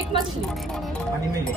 एक मछली पानी में गई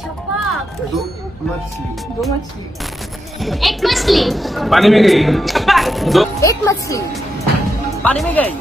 छपाक दो मछली दो मछली एक मछली पानी में गई दो एक मछली পানি মে গই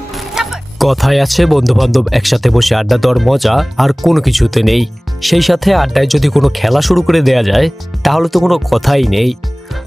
কথায় আছে বন্ধু বান্ধব একসাথে বসে আড্ডা দেওয়ার মজা আর কোনো কিছুতে নেই সেই সাথে আড্ডায় যদি কোনো খেলা শুরু করে দেয়া যায় তাহলে তো কোনো কথাই নেই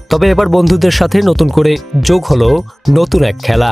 তবে এবার বন্ধুদের সাথে নতুন করে যোগ হলো নতুন এক খেলা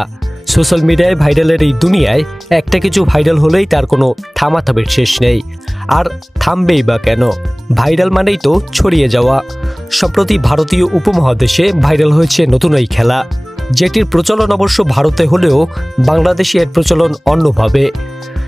সোশ্যাল মিডিয়ায় ভাইরালের এই দুনিয়ায় একটা কিছু ভাইরাল হলেই তার কোনো থামাথামের শেষ নেই আর থামবেই বা কেন? ভাইরাল মানেই তো ছড়িয়ে যাওয়া। সম্প্রতি ভারতীয় উপমহাদেশে ভাইরাল হয়েছে নতুন এই খেলা, যেটির প্রচলন অবশ্য ভারতে হলেও বাংলাদেশে এর প্রচলন অন্যভাবে।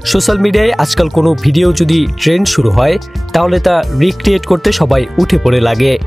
সোশ্যাল মিডিয়ায় আজকাল কোনো ভিডিও যদি ট্রেন্ড শুরু হয়, তাহলে তা রিক্রিয়েট করতে সবাই উঠে পড়ে লাগে।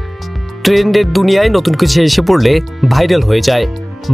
ট্রেন্ডের দুনিয়ায় নতুন কিছু এসে পড়লে ভাইরাল হয়ে যায়।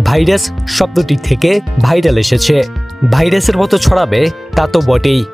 ভাইরাস শব্দটি থেকে ভাইরাল এসেছে। ভাইরাসের মতো ছড়াবে তা তো বটেই।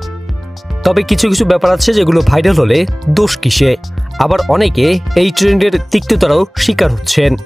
তবে কিছু কিছু ব্যাপার আছে যেগুলো ভাইরাল হলে দোষ কিসে? আবার অনেকে এই ট্রেন্ডের তিক্ততারাও শিকার হচ্ছেন।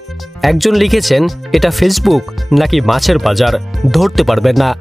একজন লিখেছেন, এটা ফেসবুক নাকি মাছের বাজার? ধরতে পারবেন না।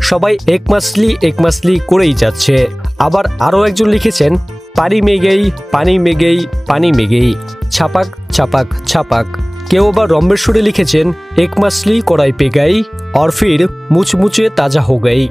সবাই এক মাসলি এক মাসলি করেই যাচ্ছে। আবার আরও একজন লিখেছেন, পানি মেগেই পানি মেগেই পানি মেগেই। ছাপাক ছাপাক ছাপাক। কেউ আবার রম্বেশ্বরে লিখেছেন এক মাসলি কড়াই পেগাই, অরফির মুচমুচে তাজা হোগাই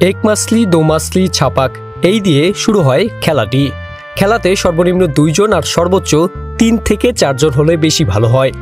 এক মাসলি দো মাসলি ছাপাক। এই দিয়ে শুরু হয় খেলাটি। খেলাতে সর্বনিম্ন দুইজন আর সর্বোচ্চ তিন থেকে চারজন হলে বেশি ভালো হয়।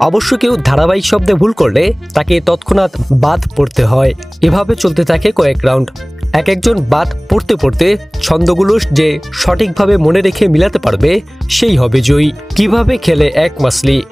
অবশ্য কেউ ধারাবাহিক শব্দে ভুল করলে তাকে তৎক্ষণাৎ বাদ পড়তে হয়। এভাবে চলতে থাকে কয়েক রাউন্ড। এক একজন বাদ পড়তে পড়তে ছন্দগুলো যে সঠিকভাবে মনে রেখে মিলাতে পারবে, সেই হবে জয়ী। কীভাবে খেলে এক মাসলি?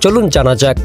চলুন জানা যাক।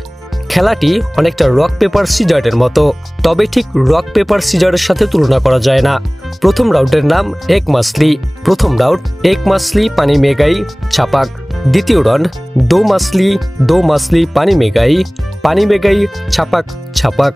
খেলাটি অনেকটা রক পেপার সিজারের মতো। তবে ঠিক রক পেপার সিজারের সাথে তুলনা করা যায় না। প্রথম রাউন্ডের নাম এক মাসলি। প্রথম রাউন্ড এক মাসলি পানি মেগাই, ছাপাক। দ্বিতীয় রাউন্ড দো মাসলি দো মাসলি পানি মেগাই পানি মেগাই, ছাপাক ছাপাক।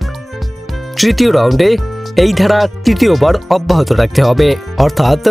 তৃতীয় রাউন্ডে এই ধারা তৃতীয়বার অব্যাহত রাখতে হবে। অর্থাৎ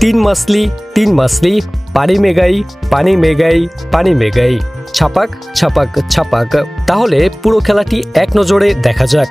তিন মাসলি তিন মাসলি, পানি মেগাই পানি মেগাই পানি মেগাই। ছাপাক ছাপাক ছাপাক। তাহলে পুরো খেলাটি এক নজরে দেখা যাক।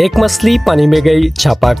এক মাসলি পানি মেগাই, ছাপাক।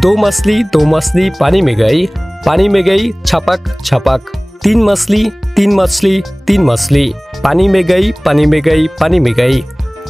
দো মাসলি দো মাসলি পানি মেগাই। পানি মেগাই, ছাপাক ছাপাক। তিন মাসলি তিন মাসলি তিন মাসলি। পানি মেগাই পানি মেগাই পানি মেগাই।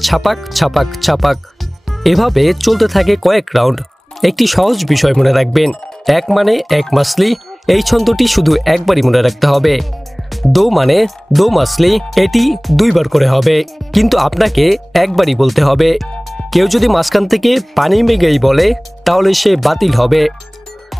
ছাপাক ছাপাক ছাপাক। এভাবে চলতে থাকে কয়েক রাউন্ড। একটি সহজ বিষয় মনে রাখবেন। এক মানে এক মাসলি, এই ছন্দটি শুধু একবারই মনে রাখতে হবে। দো মানে দো মাসলি এটি দুইবার করে হবে। কিন্তু আপনাকে একবারই বলতে হবে। কেউ যদি মাঝখান থেকে পানি মেগেই বলে, তাহলে সে বাতিল হবে।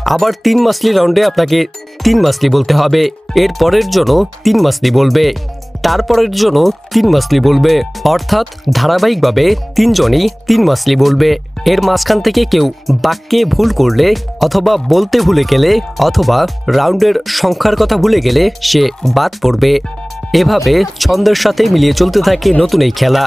আবার তিন মাসলি রাউন্ডে আপনাকে তিন মাসলি বলতে হবে। এর পরের জন্য তিন মাসলি বলবে। তারপরের জন্য তিন মাসলি বলবে। অর্থাৎ ধারাবাহিকভাবে তিনজনই তিন মাসলি বলবে। এর মাঝখান থেকে কেউ বাক্যে ভুল করলে অথবা বলতে ভুলে গেলে অথবা রাউন্ডের সংখ্যার কথা ভুলে গেলে সে বাদ পড়বে। এভাবে ছন্দের সাথে মিলিয়ে চলতে থাকে নতুন এই খেলা।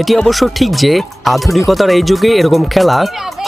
এটি অবশ্য ঠিক যে আধুনিকতার এই যুগে এরকম খেলা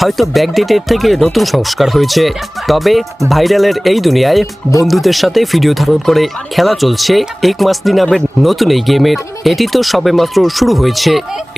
হয়তো ব্যাকডেটের থেকে নতুন সংস্কার হয়েছে। তবে ভাইরালের এই দুনিয়ায় বন্ধুদের সাথে ভিডিও ধারণ করে খেলা চলছে এক মাসদি নামের নতুন এই গেমের। এটি তো সবেমাত্র শুরু হয়েছে।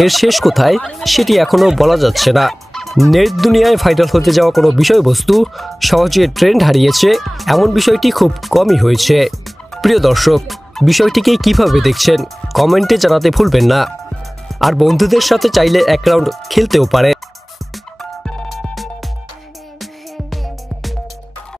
এর শেষ কোথায় সেটি এখনও বলা যাচ্ছে না। নেট দুনিয়ায় ভাইরাল হতে যাওয়া কোনো বিষয়বস্তু সহজে ট্রেন্ড হারিয়েছে, এমন বিষয়টি খুব কমই হয়েছে। প্রিয় দর্শক, বিষয়টিকে কীভাবে দেখছেন? কমেন্টে জানাতে ভুলবেন না। আর বন্ধুদের সাথে চাইলে এক রাউন্ড খেলতেও পারে।